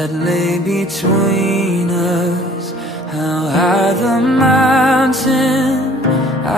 that lay between us. How high the mountain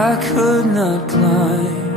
I could not climb.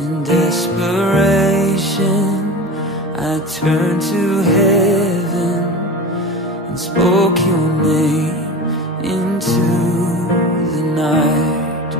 In desperation, I turned to heaven and spoke your name into the night.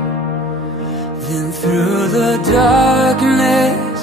Then through the darkness,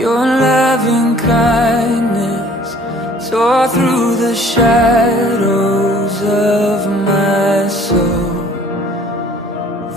your loving kindness tore through the shadows of my soul.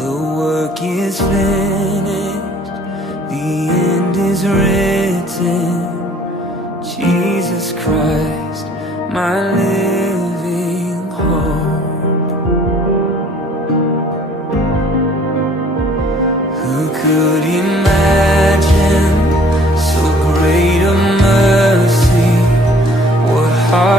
The work is finished, the end is written. Jesus Christ, my living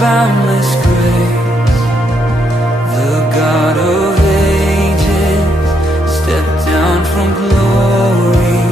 boundless grace? The God of ages stepped down from glory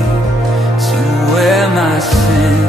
to wear my sin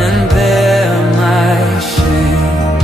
and bear my shame.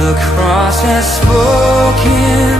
The cross has spoken,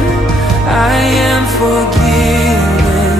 I am forgiven.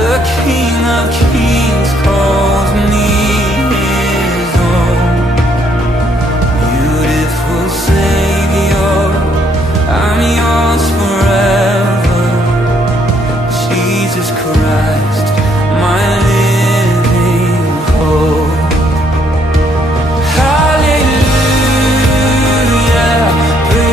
The King of Kings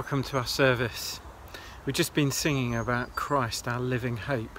welcome to our service. We've just been singing about Christ, our living hope.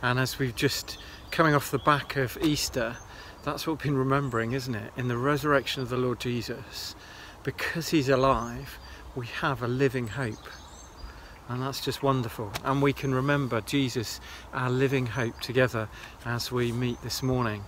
And as we've just coming off the back of Easter, that's what we've been remembering, isn't it? In the resurrection of the Lord Jesus, because he's alive, we have a living hope. And that's just wonderful. And we can remember Jesus, our living hope, together as we meet this morning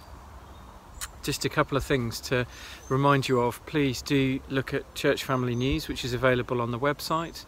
just a couple of things to remind you of. Please do look at Church Family News, which is available on the website.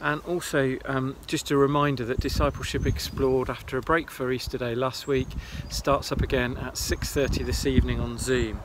And also, um, just a reminder that Discipleship Explored, after a break for Easter Day last week, starts up again at 6.30 this evening on Zoom.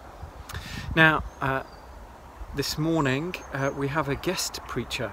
Now, uh, this morning uh, we have a guest preacher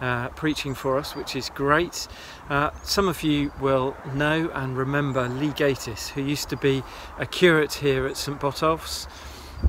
uh, preaching for us, which is great. Uh, some of you will know and remember Lee Gatiss, who used to be a curate here at St Botolph's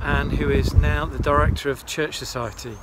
and who is now the director of Church Society.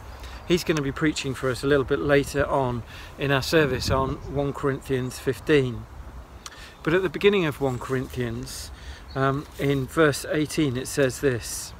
He's going to be preaching for us a little bit later on in our service on 1 Corinthians 15. But at the beginning of 1 Corinthians, um, in verse 18, it says this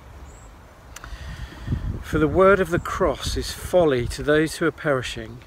For the word of the cross is folly to those who are perishing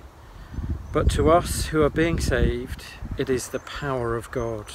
but to us who are being saved, it is the power of God.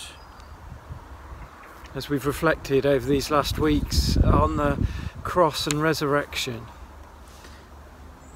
As we've reflected over these last weeks on the cross and resurrection,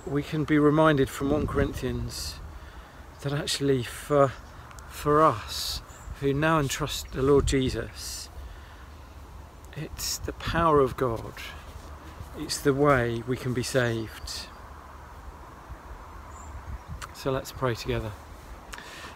we can be reminded from 1 Corinthians that actually for, for us who now entrust the Lord Jesus, it's the power of God. It's the way we can be saved. So let's pray together.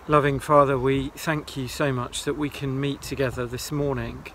Loving Father, we thank you so much that we can meet together this morning.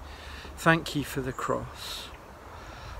Thank you for the cross.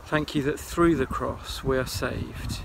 Thank you that through the cross we are saved.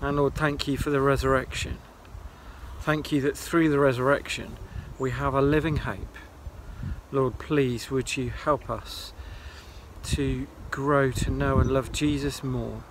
And Lord, thank you for the resurrection. Thank you that through the resurrection we have a living hope. Lord, please would you help us to grow to know and love Jesus more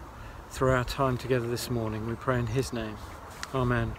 through our time together this morning. We pray in his name. Amen.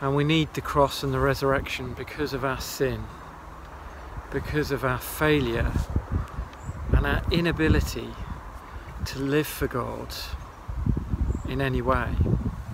And we need the cross and the resurrection because of our sin, because of our failure and our inability to live for God in any way.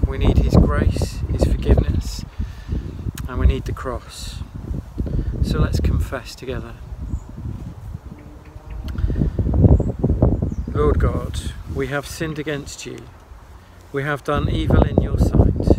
We need His grace, His forgiveness, and we need the cross. So let's confess together. Lord God, we have sinned against you. We have done evil in your sight.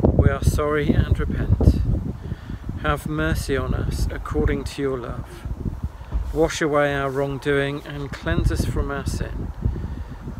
We are sorry and repent. Have mercy on us according to your love. Wash away our wrongdoing and cleanse us from our sin.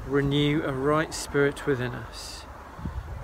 Renew a right spirit within us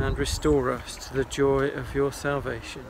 and restore us to the joy of your salvation.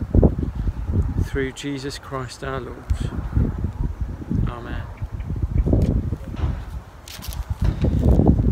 Through Jesus Christ our Lord.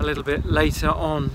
A little bit later on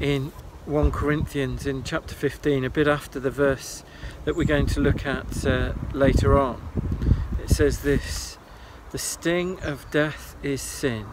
in 1 Corinthians in chapter 15, a bit after the verse that we're going to look at uh, later on. It says this The sting of death is sin,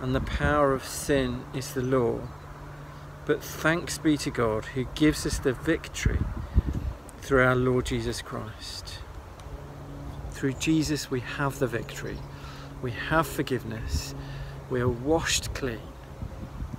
and the power of sin is the law. But thanks be to God who gives us the victory through our Lord Jesus Christ. Through Jesus, we have the victory, we have forgiveness we are washed clean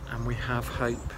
and we have hope.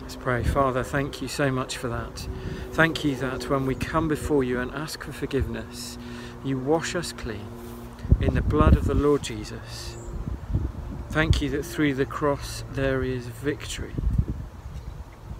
Let's pray. Father, thank you so much for that. Thank you that when we come before you and ask for forgiveness, you wash us clean in the blood of the Lord Jesus. Thank you that through the cross there is victory.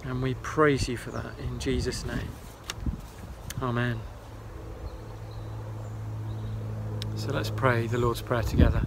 And we praise you for that in Jesus' name. Amen. So let's pray the Lord's Prayer together.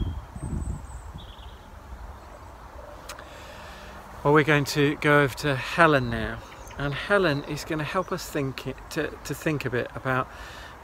Well, we're going to go over to Helen now, and Helen is going to help us think it, to, to think a bit about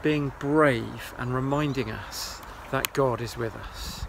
being brave and reminding us that God is with us.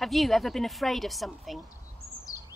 Have you ever been afraid of something?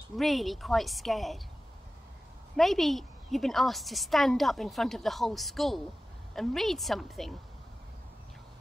Really quite scared? Maybe you've been asked to stand up in front of the whole school and read something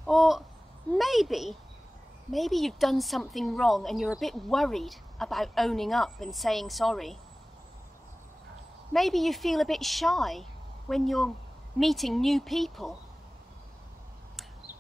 or maybe, maybe you've done something wrong and you're a bit worried about owning up and saying sorry. Maybe you feel a bit shy when you're meeting new people.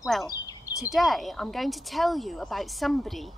Well, today I'm going to tell you about somebody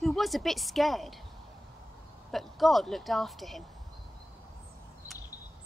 who was a bit scared, but God looked after him.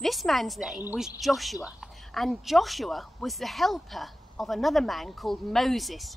This man's name was Joshua, and Joshua was the helper of another man called Moses.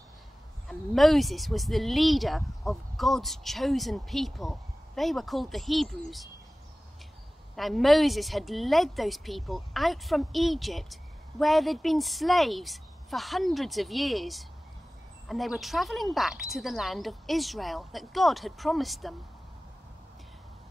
And Moses was the leader of God's chosen people. They were called the Hebrews. Now, Moses had led those people out from Egypt, where they'd been slaves for hundreds of years. And they were travelling back to the land of Israel that God had promised them.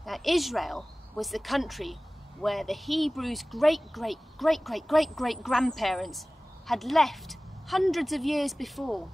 Now, Israel was the country where the Hebrews' great, great, great, great, great, great grandparents had left hundreds of years before.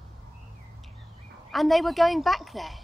And they were going back there,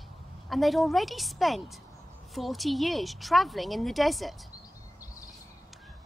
and they'd already spent 40 years travelling in the desert.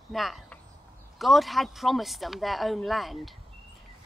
Now, God had promised them their own land,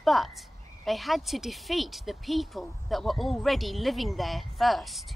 but they had to defeat the people that were already living there first.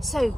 So,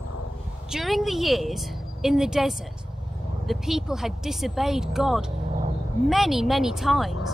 during the years in the desert, the people had disobeyed God many, many times.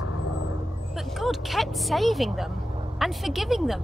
But God kept saving them and forgiving them.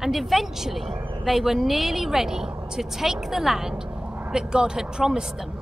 And eventually, they were nearly ready to take the land that God had promised them.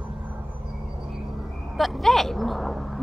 But then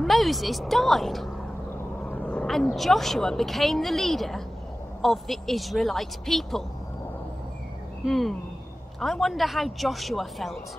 Moses died, and Joshua became the leader of the Israelite people. Hmm. I wonder how Joshua felt.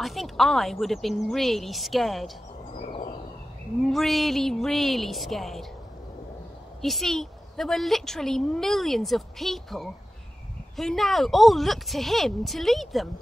I think I would have been really scared. Really, really scared. You see, there were literally millions of people who now all looked to him to lead them.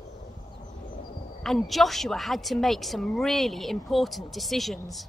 And Joshua had to make some really important decisions.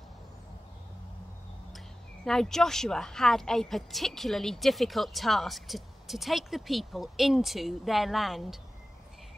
Now, Joshua had a particularly difficult task to to take the people into their land.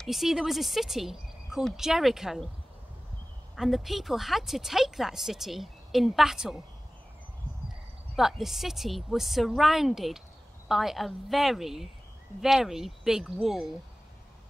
You see, there was a city called Jericho, and the people had to take that city in battle. But the city was surrounded by a very, very big wall.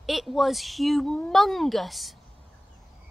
It was humongous.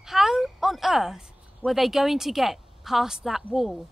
How on earth were they going to get past that wall?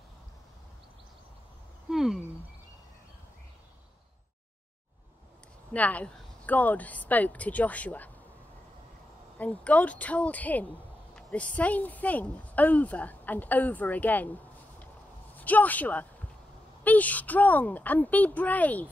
Hmm. Now, God spoke to Joshua, and God told him the same thing over and over again. Joshua, be strong and be brave.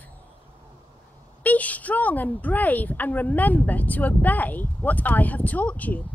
Be strong and brave and remember to obey what I have taught you.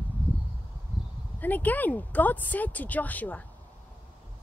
And again, God said to Joshua,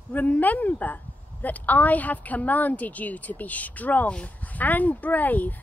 Remember that I have commanded you to be strong and brave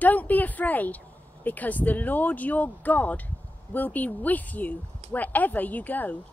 don't be afraid, because the Lord your God will be with you wherever you go.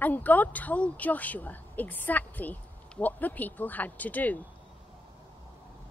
And God told Joshua exactly what the people had to do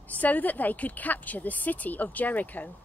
so that they could capture the city of Jericho.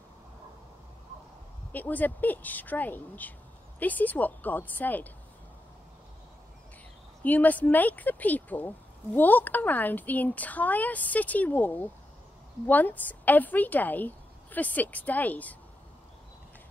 It was a bit strange. This is what God said. You must make the people walk around the entire city wall once every day for six days.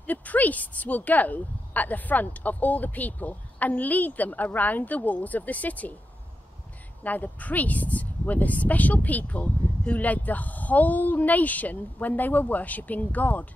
The priests will go at the front of all the people and lead them around the walls of the city. Now the priests were the special people who led the whole nation when they were worshipping God.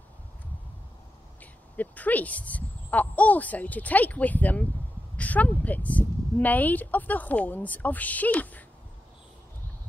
The priests are also to take with them trumpets made of the horns of sheep.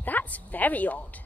That's very odd.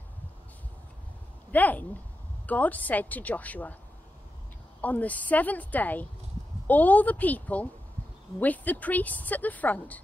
Then God said to Joshua, On the seventh day, all the people, with the priests at the front,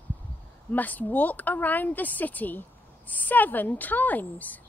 must walk around the city seven times.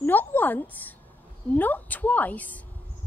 Not once, not twice,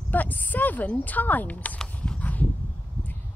but seven times.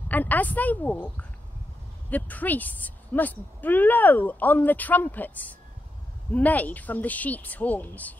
And as they walk, the priests must blow on the trumpets made from the sheep's horns.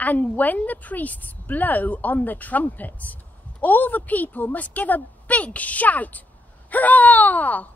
And when the priests blow on the trumpets, all the people must give a big shout, Hurrah!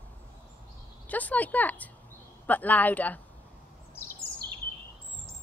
Just like that, but louder.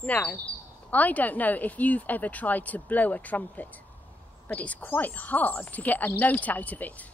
Now, I don't know if you've ever tried to blow a trumpet, but it's quite hard to get a note out of it.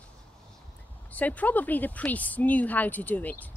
So probably the priests knew how to do it,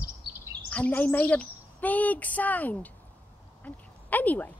and they made a big sound. And anyway,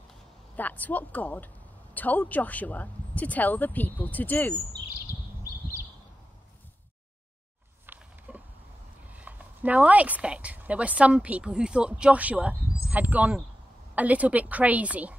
that's what God told Joshua to tell the people to do. Now, I expect there were some people who thought Joshua had gone a little bit crazy.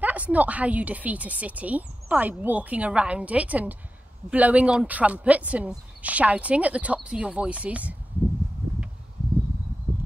That's not how you defeat a city, by walking around it and blowing on trumpets and shouting at the tops of your voices.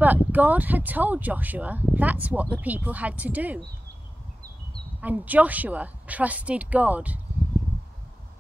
But God had told Joshua that's what the people had to do. And Joshua trusted God.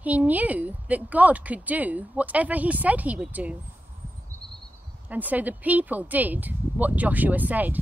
He knew that God could do whatever he said he would do. And so the people did what Joshua said.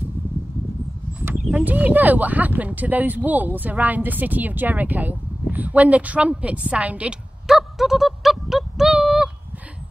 And do you know what happened to those walls around the city of Jericho when the trumpets sounded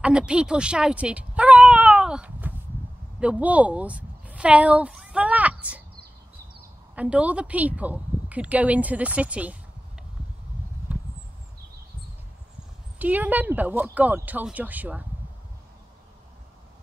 and the people shouted, Hurrah! The walls fell flat and all the people could go into the city. Do you remember what God told Joshua?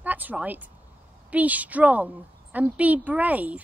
That's right. Be strong and be brave,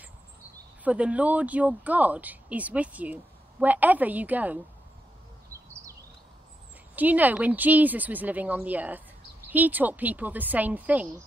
for the Lord your God is with you wherever you go. Do you know when Jesus was living on the earth, he taught people the same thing.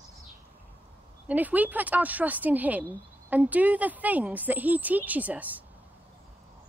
And if we put our trust in him and do the things that he teaches us,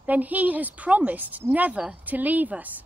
then he has promised never to leave us.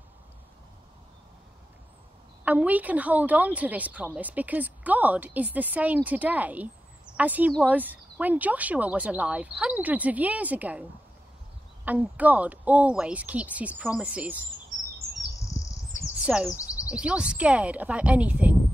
And we can hold on to this promise because God is the same today as he was when Joshua was alive hundreds of years ago. And God always keeps his promises. So, if you're scared about anything,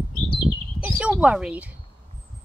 if you're worried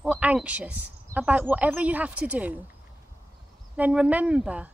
or anxious about whatever you have to do, then remember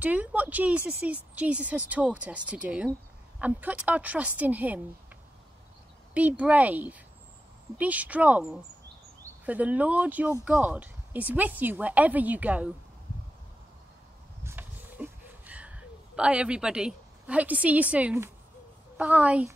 do what Jesus, is, Jesus has taught us to do and put our trust in Him. Be brave, be strong, for the Lord your God is with you wherever you go. Bye, everybody. I hope to see you soon. Bye.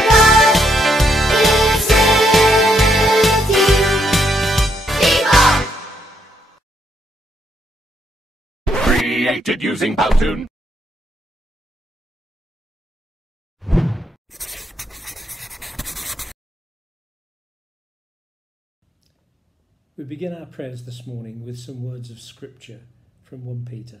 Begin our prayers this morning with some words of Scripture from 1 Peter.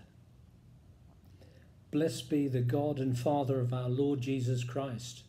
Blessed be the God and Father of our Lord Jesus Christ.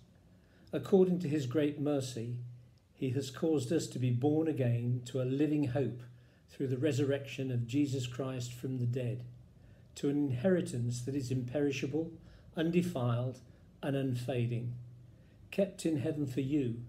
According to his great mercy, he has caused us to be born again to a living hope through the resurrection of Jesus Christ from the dead, to an inheritance that is imperishable, undefiled, and unfading, kept in heaven for you,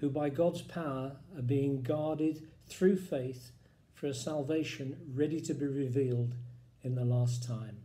who by God's power are being guarded through faith for a salvation ready to be revealed in the last time.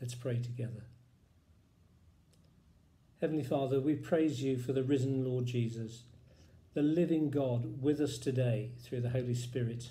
Let's pray together. Heavenly Father, we praise you for the risen Lord Jesus, the living God with us today through the Holy Spirit.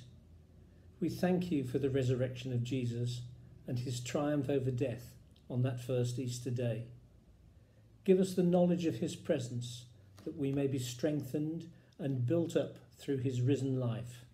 We thank you for the resurrection of Jesus and his triumph over death on that first Easter day. Give us the knowledge of his presence that we may be strengthened and built up through his risen life.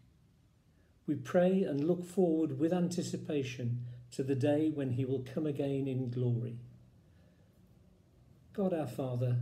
We pray and look forward with anticipation to the day when he will come again in glory. God our Father,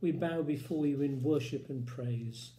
we bow before you in worship and praise.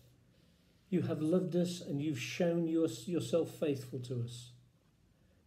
You have loved us and you've shown your, yourself faithful to us.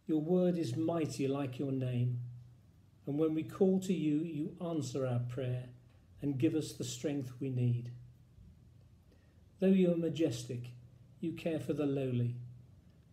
Your word is mighty like your name. And when we call to you, you answer our prayer and give us the strength we need. Though you are majestic, you care for the lowly,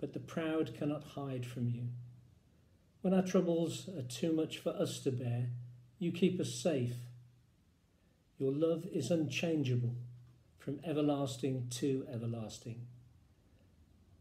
but the proud cannot hide from you. When our troubles are too much for us to bear, you keep us safe. Your love is unchangeable from everlasting to everlasting.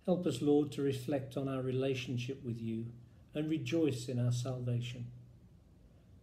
Help us, Lord, to reflect on our relationship with you and rejoice in our salvation.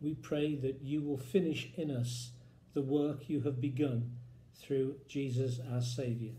We pray that you will finish in us the work you have begun through Jesus our Saviour.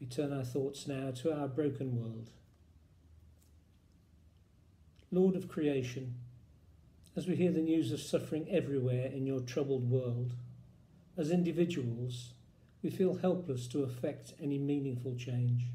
We turn our thoughts now to our broken world. Lord of creation, as we hear the news of suffering everywhere in your troubled world, as individuals, we feel helpless to effect any meaningful change.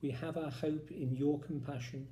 We have our hope in your compassion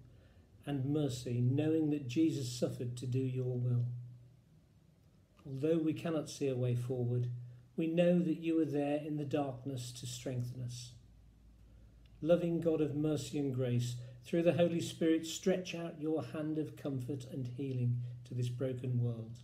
and mercy, knowing that Jesus suffered to do your will. Although we cannot see a way forward, we know that you are there in the darkness to strengthen us. Loving God of mercy and grace, through the Holy Spirit, stretch out your hand of comfort and healing to this broken world.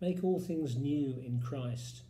Make all things new in Christ,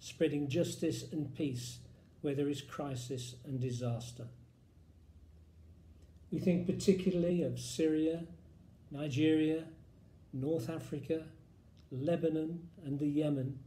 spreading justice and peace where there is crisis and disaster. We think particularly of Syria, Nigeria, North Africa, Lebanon, and the Yemen,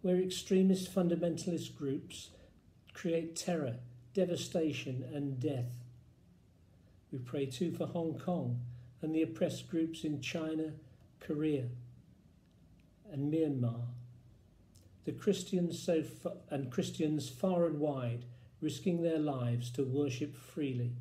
where extremist fundamentalist groups create terror, devastation, and death. We pray too for Hong Kong and the oppressed groups in China, Korea, and Myanmar. The Christians so fa- and Christians far and wide risking their lives to worship freely.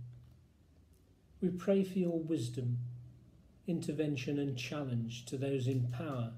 We pray for your wisdom, intervention, and challenge to those in power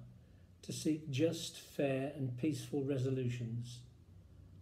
to seek just, fair, and peaceful resolutions.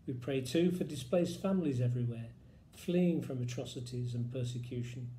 We pray too for displaced families everywhere, fleeing from atrocities and persecution.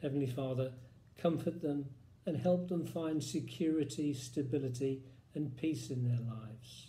Heavenly Father, comfort them and help them find security, stability, and peace in their lives.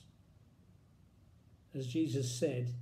As Jesus said,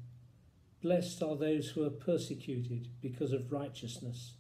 Blessed are those who are persecuted because of righteousness,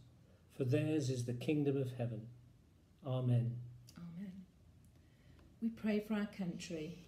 for theirs is the kingdom of heaven. Amen. We pray for our country.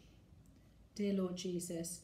Dear Lord Jesus,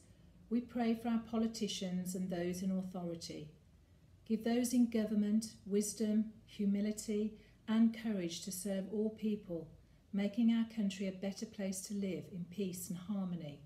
we pray for our politicians and those in authority. Give those in government wisdom, humility, and courage to serve all people, making our country a better place to live in peace and harmony.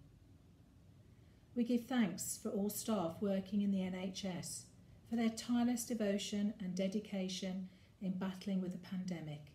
We give thanks for all staff working in the NHS for their tireless devotion and dedication in battling with the pandemic.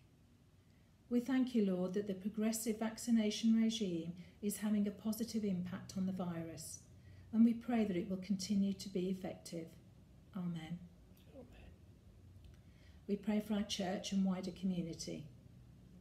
We thank you, Lord, that the progressive vaccination regime is having a positive impact on the virus, and we pray that it will continue to be effective. Amen. We pray for our church and wider community.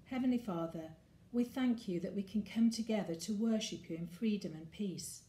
Heavenly Father, we thank you that we can come together to worship you in freedom and peace.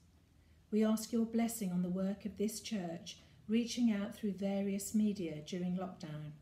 We ask your blessing on the work of this church reaching out through various media during lockdown.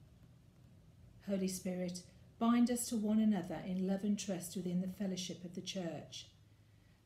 Holy Spirit, bind us to one another in love and trust within the fellowship of the Church.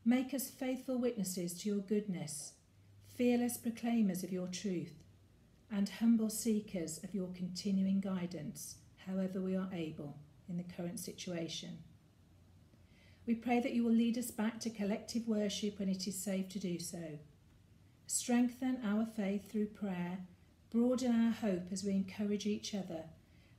Make us faithful witnesses to your goodness, fearless proclaimers of your truth, and humble seekers of your continuing guidance, however we are able in the current situation. We pray that you will lead us back to collective worship when it is safe to do so. Strengthen our faith through prayer, broaden our hope as we encourage each other,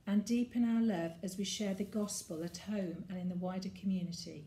and deepen our love as we share the gospel at home and in the wider community.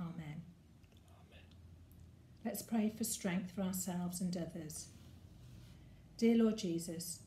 Amen. Amen. Let's pray for strength for ourselves and others. Dear Lord Jesus,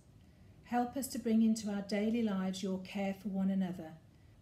help us to bring into our daily lives your care for one another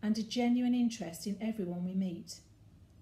and a genuine interest in everyone we meet.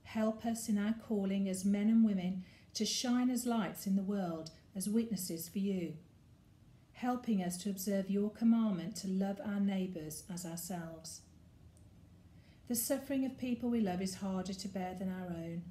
Help us in our calling as men and women to shine as lights in the world as witnesses for you, helping us to observe your commandment to love our neighbours as ourselves. The suffering of people we love is harder to bear than our own.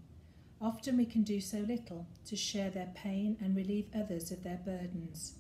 Often we can do so little to share their pain and relieve others of their burdens.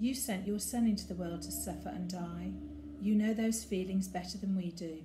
You sent your Son into the world to suffer and die. You know those feelings better than we do.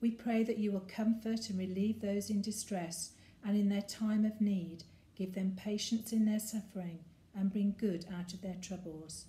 We pray that you will comfort and relieve those in distress and in their time of need, give them patience in their suffering and bring good out of their troubles.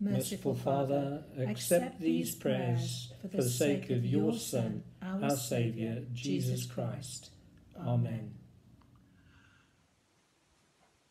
Merciful Father, accept these prayers for the sake of your Son, our Saviour, Jesus Christ. Amen.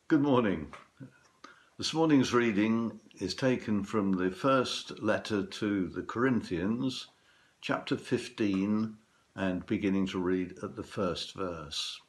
Good morning. This morning's reading is taken from the first letter to the Corinthians, chapter 15, and beginning to read at the first verse.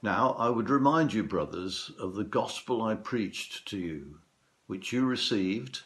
Now, I would remind you, brothers, of the gospel I preached to you, which you received,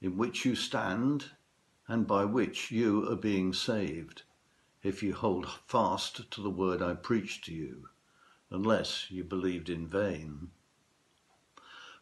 in which you stand, and by which you are being saved, if you hold fast to the word I preached to you, unless you believed in vain.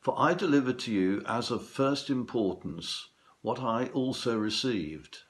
For I delivered to you as of first importance what I also received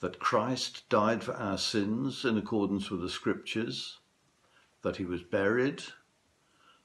that Christ died for our sins in accordance with the Scriptures, that he was buried,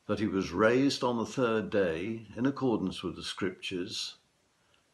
that he was raised on the third day in accordance with the Scriptures,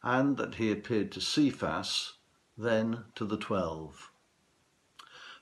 and that he appeared to Cephas, then to the twelve.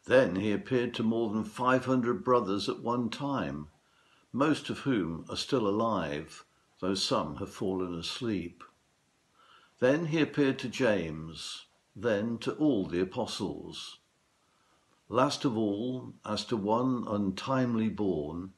Then he appeared to more than 500 brothers at one time, most of whom are still alive, though some have fallen asleep. Then he appeared to James, then to all the apostles. Last of all, as to one untimely born,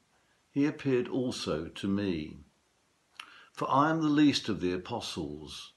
he appeared also to me. For I am the least of the apostles,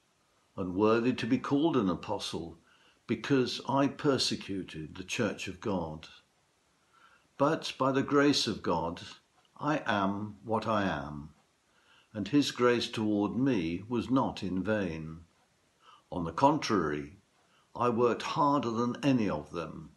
unworthy to be called an apostle, because I persecuted the church of God. But by the grace of God, I am what I am, and his grace toward me was not in vain. On the contrary, I worked harder than any of them,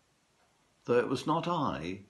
though it was not I,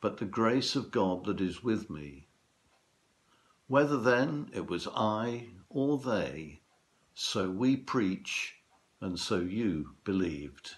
but the grace of God that is with me. Whether then it was I or they, so we preach, and so you believed.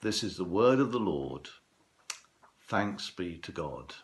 This is the word of the Lord. Thanks be to God.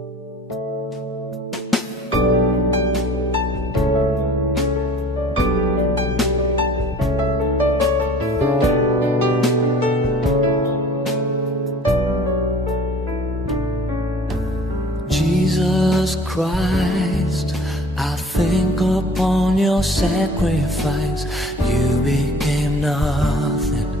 Sacrifice. You became nothing,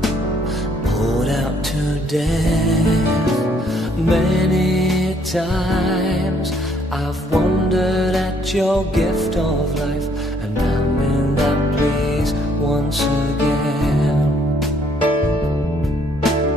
poured out to death. Many times I've wondered at your gift of life, and I'm in that place once again.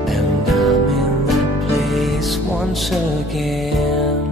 And I'm in that place once again.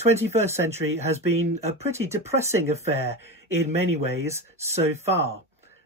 21st century has been a pretty depressing affair in many ways so far.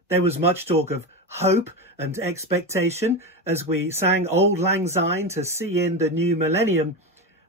There was much talk of hope and expectation as we sang Auld Lang Syne to see in the new millennium,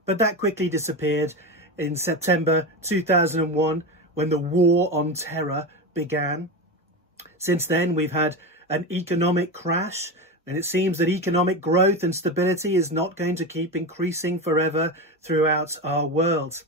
but that quickly disappeared in September 2001 when the war on terror began. Since then, we've had an economic crash, and it seems that economic growth and stability is not going to keep increasing forever throughout our world.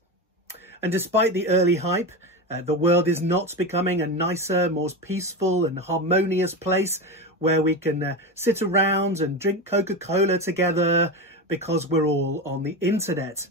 And despite the early hype, uh, the world is not becoming a nicer, more peaceful and harmonious place where we can uh, sit around and drink Coca-Cola together because we're all on the internet.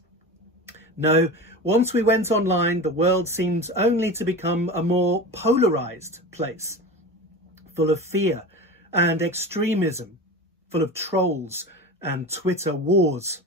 No, once we went online, the world seems only to become a more polarised place, full of fear and extremism, full of trolls and Twitter wars.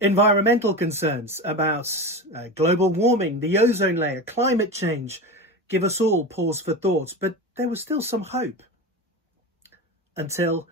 Environmental concerns about uh, global warming, the ozone layer, climate change give us all pause for thought, but there was still some hope. Until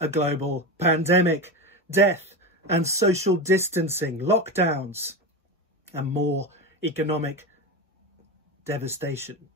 a global pandemic, death and social distancing, lockdowns and more economic devastation.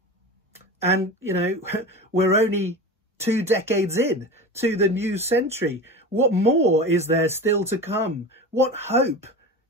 And, you know, we're only two decades in to the new century. What more is there still to come? What hope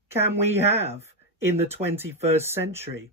can we have in the 21st century?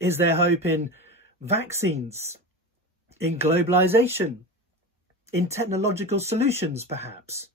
Is there hope in vaccines, in globalization, in technological solutions, perhaps?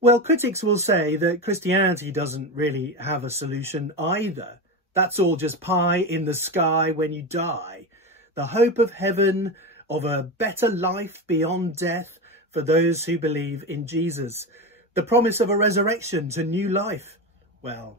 Well, critics will say that Christianity doesn't really have a solution either. That's all just pie in the sky when you die. The hope of heaven, of a better life beyond death for those who believe in Jesus. The promise of a resurrection to new life. Well,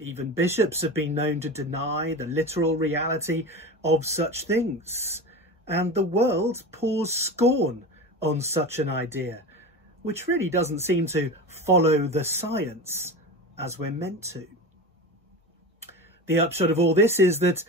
even bishops have been known to deny the literal reality of such things. And the world pours scorn on such an idea. which really doesn't seem to follow the science as we're meant to. The upshot of all this is that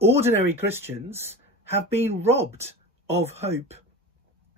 ordinary Christians have been robbed of hope.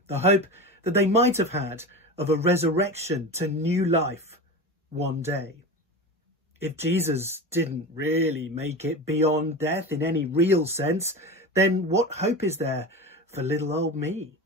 The hope that they might have had of a resurrection to new life one day. If Jesus didn't really make it beyond death in any real sense, then what hope is there for little old me?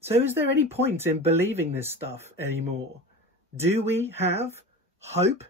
So is there any point in believing this stuff anymore? Do we have hope?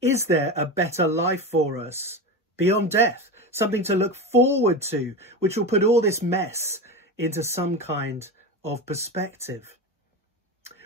Is there a better life for us beyond death? Something to look forward to, which will put all this mess into some kind of perspective?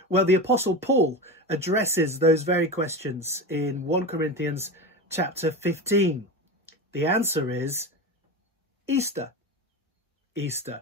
Well, the Apostle Paul addresses those very questions in 1 Corinthians chapter 15. The answer is Easter. Easter.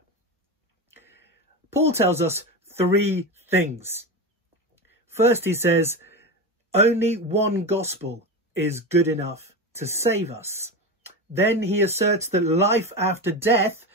Paul tells us three things. First, he says, only one gospel is good enough to save us. Then he asserts that life after death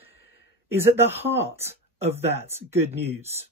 is at the heart of that good news.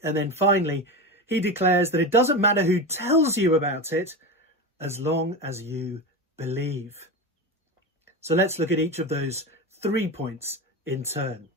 And then finally, he declares that it doesn't matter who tells you about it, as long as you believe. So let's look at each of those three points in turn.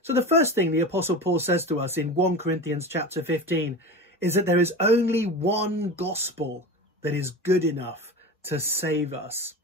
So the first thing the Apostle Paul says to us in 1 Corinthians chapter 15 is that there is only one gospel that is good enough to save us.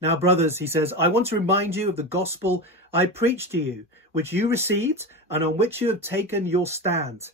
Now, brothers, he says, I want to remind you of the gospel I preached to you, which you received and on which you have taken your stand.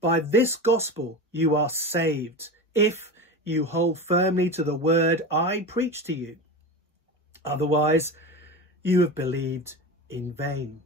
By this gospel you are saved, if you hold firmly to the word I preached to you. Otherwise, you have believed in vain.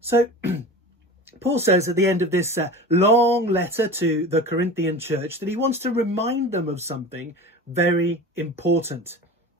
So, Paul says at the end of this uh, long letter to the Corinthian church that he wants to remind them of something very important.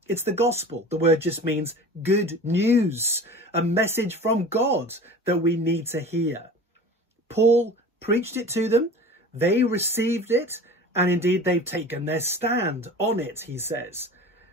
It's the gospel. The word just means good news, a message from God that we need to hear. Paul preached it to them. They received it. And indeed, they've taken their stand on it, he says.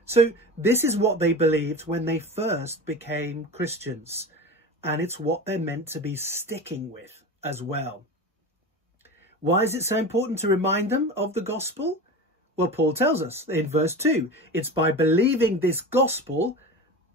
So this is what they believed when they first became Christians. And it's what they're meant to be sticking with as well. Why is it so important to remind them of the gospel? Well, Paul tells us in verse 2, it's by believing this gospel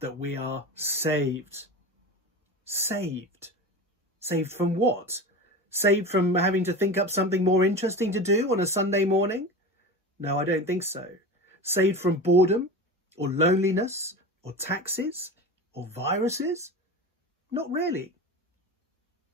that we are saved. Saved. Saved from what? Saved from having to think up something more interesting to do on a Sunday morning? No, I don't think so. Saved from boredom or loneliness or taxes or viruses? Not really.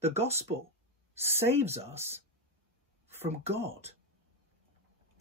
The gospel saves us from God.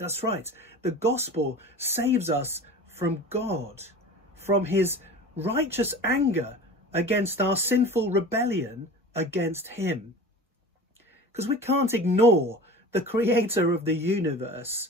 That's right. The gospel saves us from God, from his righteous anger against our sinful rebellion against him. Because we can't ignore the creator of the universe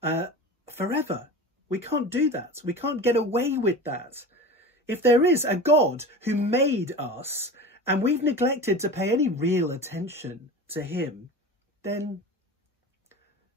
uh, forever. We can't do that. We can't get away with that. If there is a God who made us and we've neglected to pay any real attention to him, then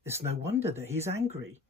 it's no wonder that he's angry.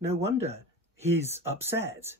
No wonder he's upset.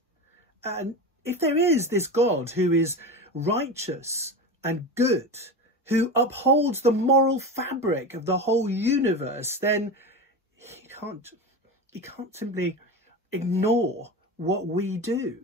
And if there is this God who is righteous and good, who upholds the moral fabric of the whole universe, then he can't, he can't simply ignore what we do.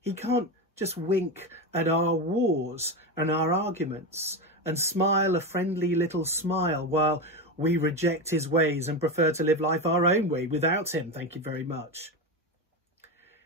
He can't just wink at our wars and our arguments and smile a friendly little smile while we reject his ways and prefer to live life our own way without him, thank you very much.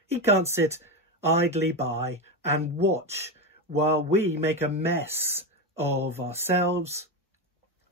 He can't sit idly by and watch while we make a mess of ourselves,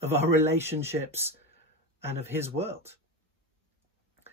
of our relationships, and of his world.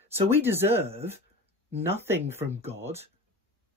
So we deserve nothing from God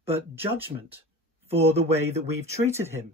but judgment for the way that we've treated him.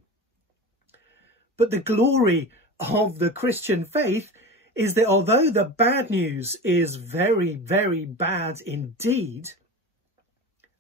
But the glory of the Christian faith is that although the bad news is very, very bad indeed,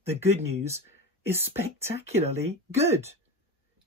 the good news is spectacularly good.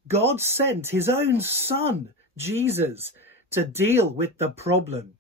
God sent his own son, Jesus, to deal with the problem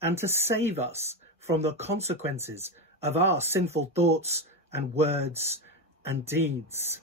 and to save us from the consequences of our sinful thoughts and words and deeds.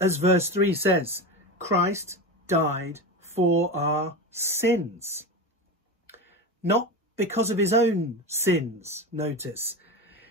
As verse 3 says, Christ died for our sins. Not because of his own sins, notice.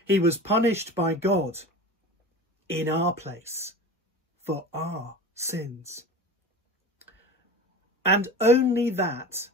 He was punished by God in our place for our sins. And only that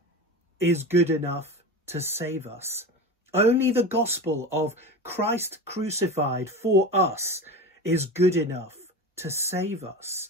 is good enough to save us. Only the gospel of Christ crucified for us is good enough to save us.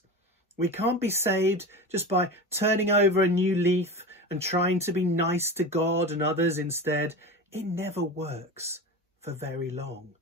We can't be saved just by turning over a new leaf and trying to be nice to God and others instead. It never works for very long.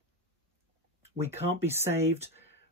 We can't be saved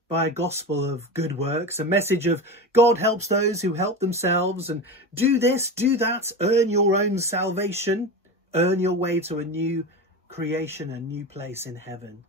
by a gospel of good works, a message of God helps those who help themselves and do this, do that, earn your own salvation, earn your way to a new creation, a new place in heaven.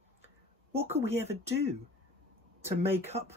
What could we ever do to make up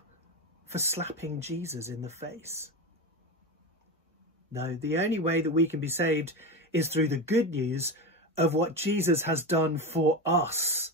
for slapping Jesus in the face? No, the only way that we can be saved is through the good news of what Jesus has done for us.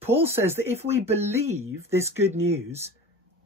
Paul says that if we believe this good news,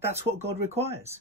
that's what God requires.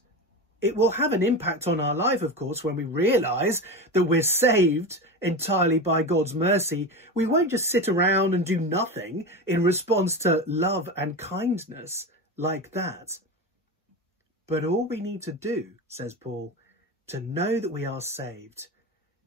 It will have an impact on our life, of course, when we realise that we're saved entirely by God's mercy. We won't just sit around and do nothing in response to love and kindness like that. But all we need to do, says Paul, to know that we are saved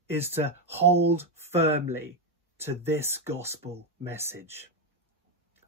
is to hold firmly to this gospel message.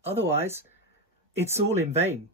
Otherwise, it's all in vain.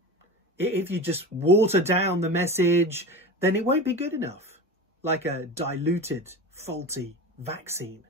If you just water down the message, then it won't be good enough, like a diluted, faulty vaccine.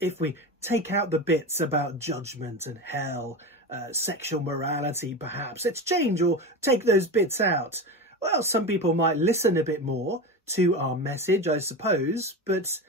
If we take out the bits about judgment and hell, uh, sexual morality perhaps, let's change or take those bits out. Well, some people might listen a bit more to our message, I suppose, but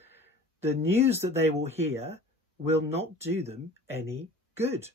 the news that they will hear will not do them any good.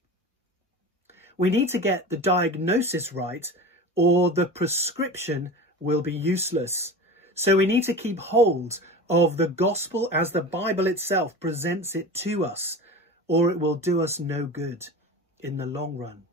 We need to get the diagnosis right or the prescription will be useless. So we need to keep hold of the gospel as the Bible itself presents it to us, or it will do us no good in the long run.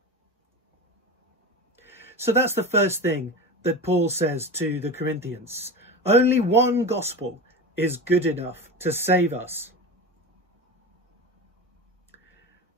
So that's the first thing that Paul says to the Corinthians. Only one gospel is good enough to save us.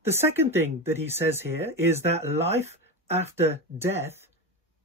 The second thing that he says here is that life after death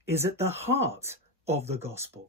is at the heart of the gospel.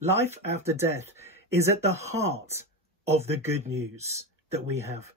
Life after death is at the heart of the good news that we have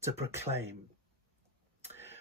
to proclaim.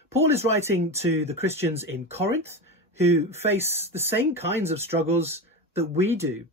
Paul is writing to the Christians in Corinth who face the same kinds of struggles that we do.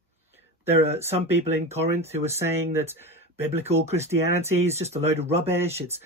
There are some people in Corinth who are saying that biblical Christianity is just a load of rubbish. It's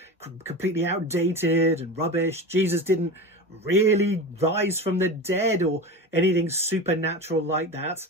completely outdated and rubbish. Jesus didn't really rise from the dead or anything supernatural like that.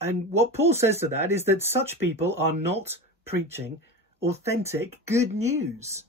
And what Paul says to that is that such people are not preaching authentic good news.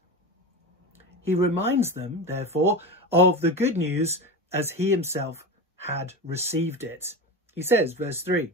He reminds them, therefore, of the good news as he himself had received it. He says, verse 3,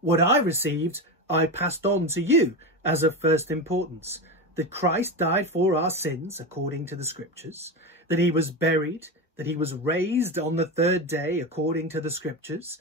What I received I passed on to you as of first importance, that Christ died for our sins according to the scriptures, that he was buried, that he was raised on the third day according to the scriptures.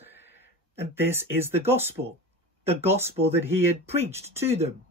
And this is the gospel, the gospel that he had preached to them.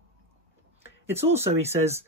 It's also, he says,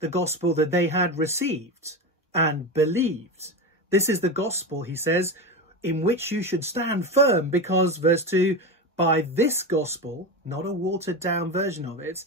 the gospel that they had received and believed. This is the gospel, he says, in which you should stand firm because, verse 2, by this gospel, not a watered down version of it,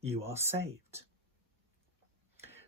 you are saved.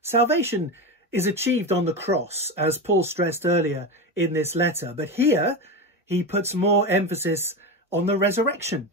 Salvation is achieved on the cross, as Paul stressed earlier in this letter. But here he puts more emphasis on the resurrection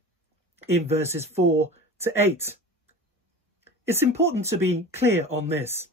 in verses 4 to 8. It's important to be clear on this.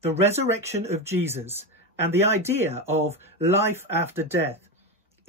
The resurrection of Jesus and the idea of life after death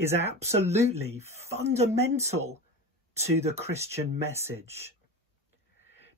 is absolutely fundamental to the Christian message.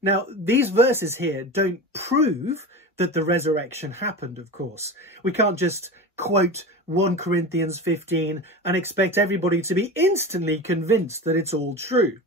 Now, these verses here don't prove that the resurrection happened, of course. We can't just quote 1 Corinthians 15 and expect everybody to be instantly convinced that it's all true.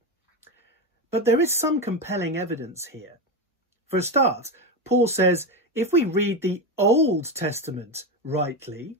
But there is some compelling evidence here. For a start, Paul says if we read the Old Testament rightly,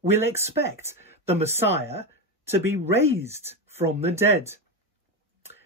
we'll expect the Messiah to be raised from the dead.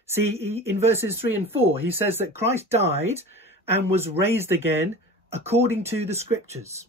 See, in verses 3 and 4, he says that Christ died and was raised again according to the scriptures.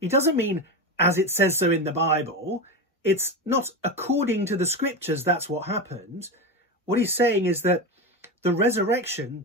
He doesn't mean as it says so in the Bible. It's not according to the scriptures that's what happened. What he's saying is that the resurrection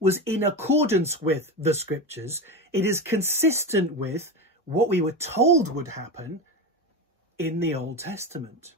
was in accordance with the scriptures. It is consistent with what we were told would happen in the Old Testament.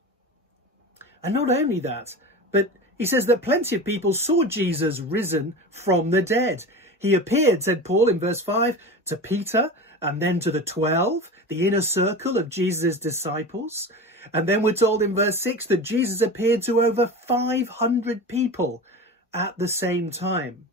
And not only that, but he says that plenty of people saw Jesus risen from the dead. He appeared, said Paul in verse 5, to Peter and then to the 12, the inner circle of Jesus' disciples. And then we're told in verse 6 that Jesus appeared to over 500 people at the same time.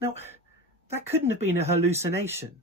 Now, that couldn't have been a hallucination.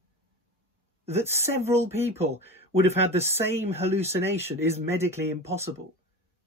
That several people would have had the same hallucination is medically impossible,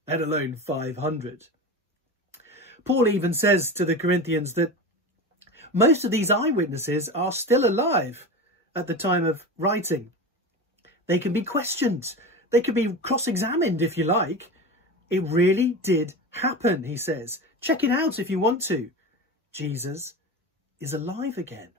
let alone 500. Paul even says to the Corinthians that most of these eyewitnesses are still alive at the time of writing. They can be questioned. They can be cross-examined if you like. It really did happen, he says. Check it out if you want to. Jesus is alive again.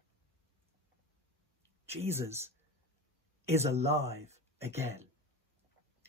Jesus is alive again.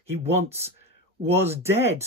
He once was dead,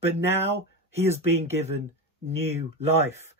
but now he has been given new life.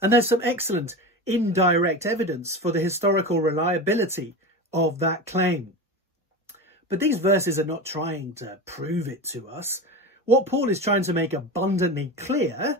And there's some excellent indirect evidence for the historical reliability of that claim. But these verses are not trying to prove it to us. What Paul is trying to make abundantly clear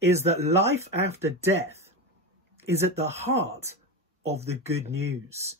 is that life after death is at the heart of the good news.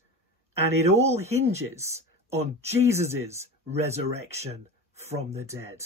And it all hinges on Jesus' resurrection from the dead.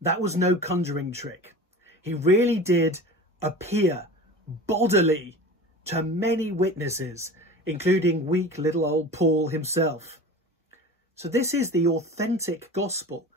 That was no conjuring trick. He really did appear bodily to many witnesses, including weak little old Paul himself. So this is the authentic gospel,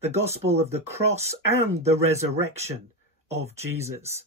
the gospel of the cross and the resurrection of Jesus.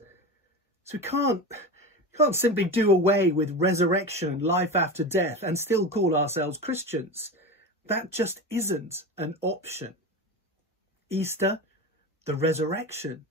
So we can't, can't simply do away with resurrection life after death and still call ourselves Christians. That just isn't an option. Easter, the resurrection,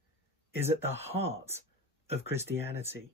is at the heart of Christianity.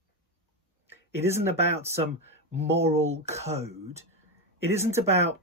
It isn't about some moral code. It isn't about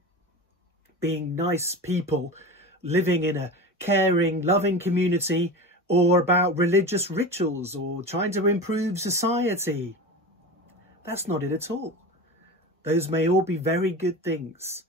being nice people living in a caring, loving community or about religious rituals or trying to improve society. That's not it at all. Those may all be very good things,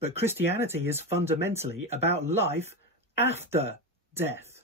but Christianity is fundamentally about life after death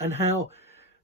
and how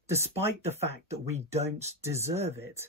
despite the fact that we don't deserve it,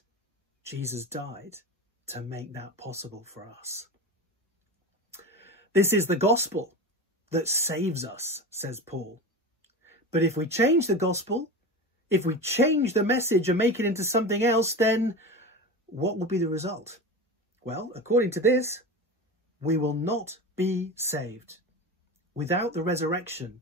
Jesus died to make that possible for us. This is the gospel that saves us, says Paul. But if we change the gospel, if we change the message and make it into something else, then what will be the result? Well, according to this, we will not be saved. Without the resurrection,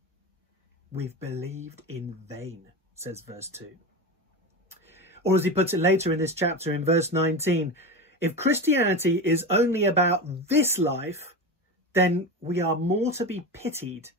we've believed in vain says verse 2. Or as he puts it later in this chapter in verse 19, if Christianity is only about this life, then we are more to be pitied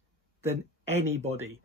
than anybody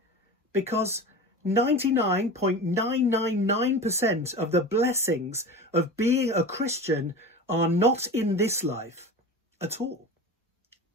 because 99.999% of the blessings of being a Christian are not in this life at all,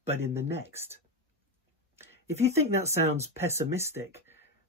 but in the next. If you think that sounds pessimistic,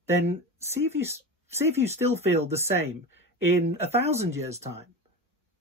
then see if you See if you still feel the same in a thousand years' time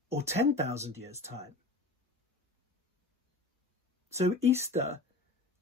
or 10,000 years' time. So Easter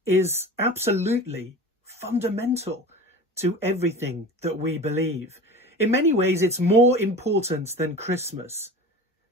is absolutely fundamental to everything that we believe. In many ways, it's more important than Christmas.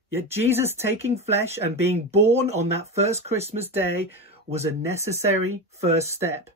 Yet Jesus taking flesh and being born on that first Christmas day was a necessary first step.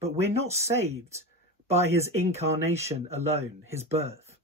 But we're not saved by his incarnation alone, his birth.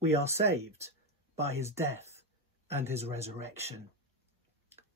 We are saved by his death and his resurrection.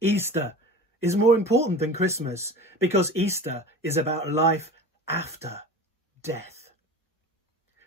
Easter is more important than Christmas because Easter is about life after death.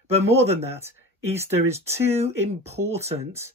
But more than that, Easter is too important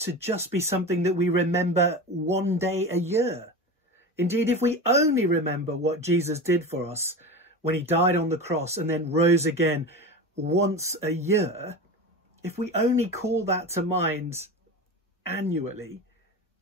to just be something that we remember one day a year. Indeed, if we only remember what Jesus did for us when he died on the cross and then rose again once a year, if we only call that to mind annually,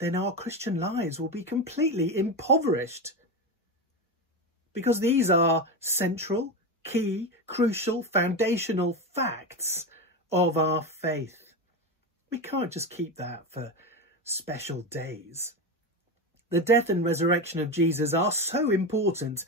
then our Christian lives will be completely impoverished. Because these are central, key, crucial, foundational facts of our faith. We can't just keep that for special days. The death and resurrection of Jesus are so important,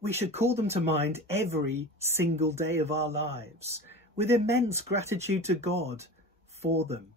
we should call them to mind every single day of our lives with immense gratitude to God for them.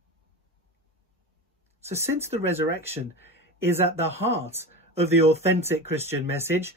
So since the resurrection is at the heart of the authentic Christian message,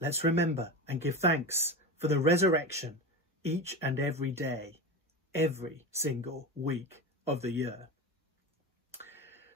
let's remember and give thanks for the resurrection each and every day, every single week of the year.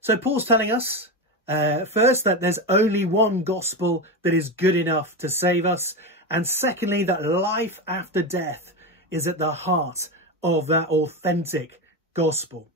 So Paul's telling us uh, first that there's only one gospel that is good enough to save us. And secondly, that life after death is at the heart of that authentic gospel.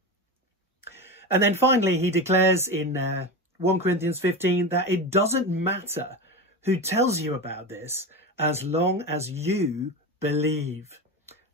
And then finally, he declares in uh, 1 Corinthians 15 that it doesn't matter who tells you about this as long as you believe.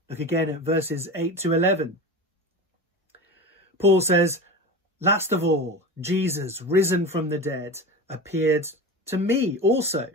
Look again at verses 8 to 11. Paul says, Last of all, Jesus, risen from the dead, appeared to me also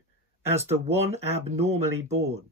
as the one abnormally born.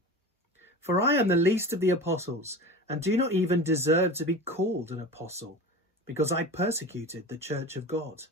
For I am the least of the apostles, and do not even deserve to be called an apostle, because I persecuted the church of God.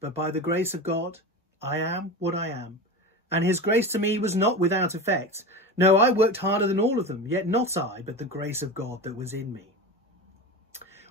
But by the grace of God, I am what I am, and his grace to me was not without effect. No, I worked harder than all of them, yet not I, but the grace of God that was in me.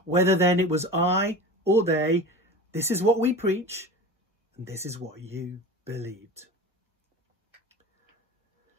Whether then it was I or they, this is what we preach, and this is what you believed.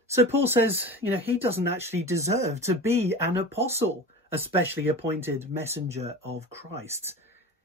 So Paul says, you know, he doesn't actually deserve to be an apostle, a specially appointed messenger of Christ.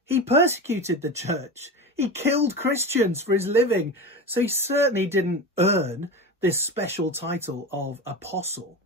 He persecuted the church. He killed Christians for his living. So he certainly didn't earn this special title of apostle.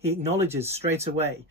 He acknowledges straight away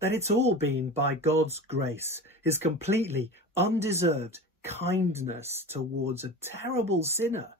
that it's all been by God's grace, his completely undeserved kindness towards a terrible sinner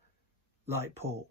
like Paul.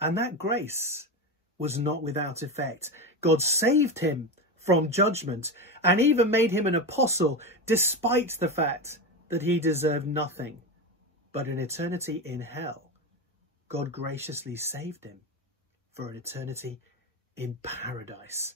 And that grace was not without effect. God saved him from judgment and even made him an apostle despite the fact that he deserved nothing but an eternity in hell. God graciously saved him for an eternity in paradise.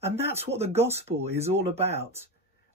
And that's what the gospel is all about.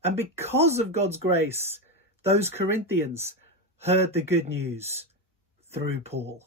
And because of God's grace, those Corinthians heard the good news through Paul.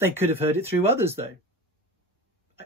They could have heard it through others, though.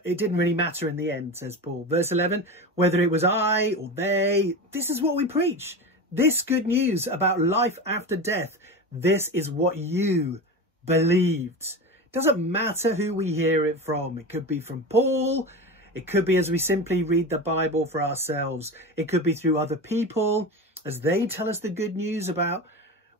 It didn't really matter in the end, says Paul. Verse 11, whether it was I or they, this is what we preach. This good news about life after death, this is what you believed. Doesn't matter who we hear it from. It could be from Paul. It could be as we simply read the Bible for ourselves. It could be through other people as they tell us the good news about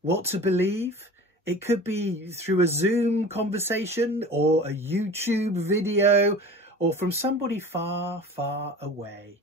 what to believe. It could be through a Zoom conversation or a YouTube video or from somebody far, far away.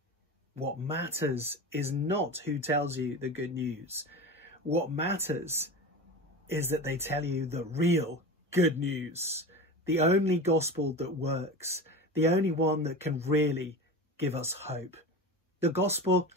What matters is not who tells you the good news. What matters is that they tell you the real good news, the only gospel that works, the only one that can really give us hope. The gospel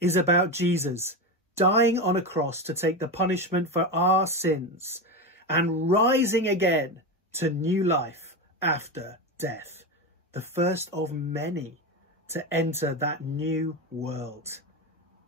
is about Jesus dying on a cross to take the punishment for our sins and rising again to new life after death, the first of many to enter that new world.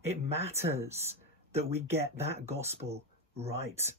It matters that we get that gospel right.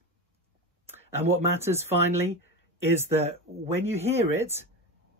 And what matters finally is that when you hear it,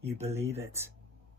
you believe it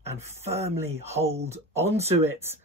and firmly hold onto it.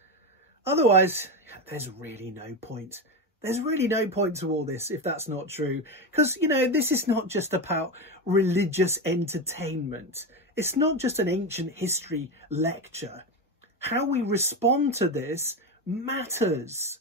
Otherwise, there's really no point. There's really no point to all this if that's not true. Because, you know, this is not just about religious entertainment. It's not just an ancient history lecture. How we respond to this matters.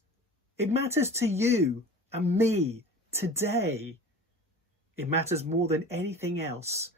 It matters to you and me today. It matters more than anything else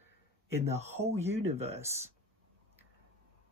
in the whole universe.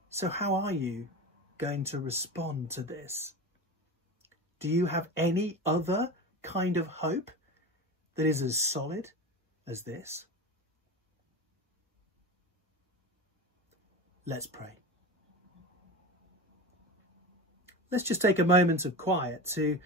So how are you going to respond to this? Do you have any other kind of hope that is as solid as this? Let's pray. let's just take a moment of quiet to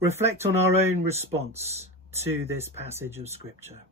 reflect on our own response to this passage of Scripture.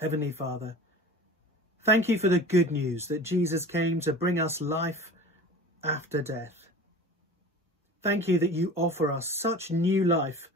Heavenly Father, thank you for the good news that Jesus came to bring us life after death. Thank you that you offer us such new life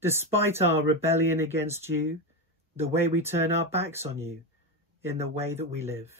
despite our rebellion against you the way we turn our backs on you, in the way that we live.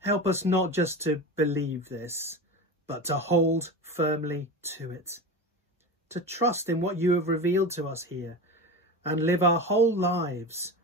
Help us not just to believe this, but to hold firmly to it, to trust in what you have revealed to us here, and live our whole lives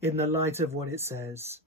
in the light of what it says.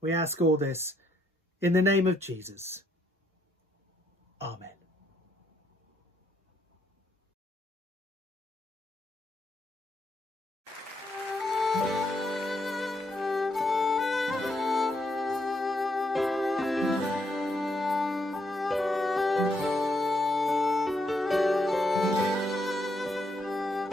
We ask all this in the name of Jesus. Amen.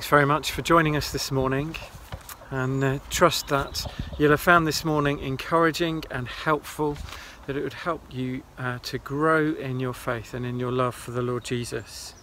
thanks very much for joining us this morning and uh, trust that you'll have found this morning encouraging and helpful, that it would help you uh, to grow in your faith and in your love for the Lord Jesus.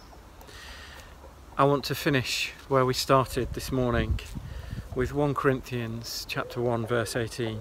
I want to finish where we started this morning with 1 Corinthians chapter 1 verse 18.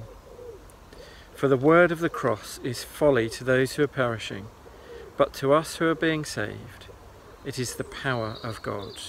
For the word of the cross is folly to those who are perishing, but to us who are being saved, it is the power of God.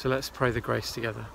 So let's pray the grace together.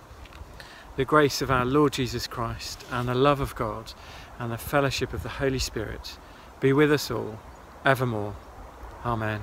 The grace of our Lord Jesus Christ and the love of God and the fellowship of the Holy Spirit be with us all evermore. Amen.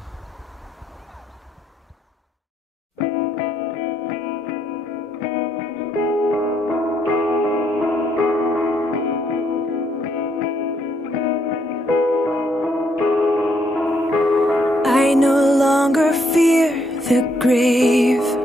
I no longer fear the grave.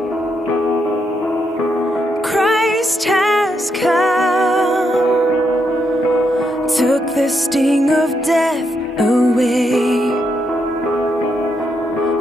The sting of death away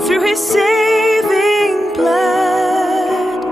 through his saving blood.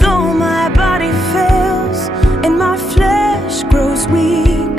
Though my body fails and my flesh grows weak,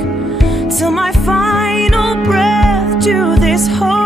till my final breath to this hope.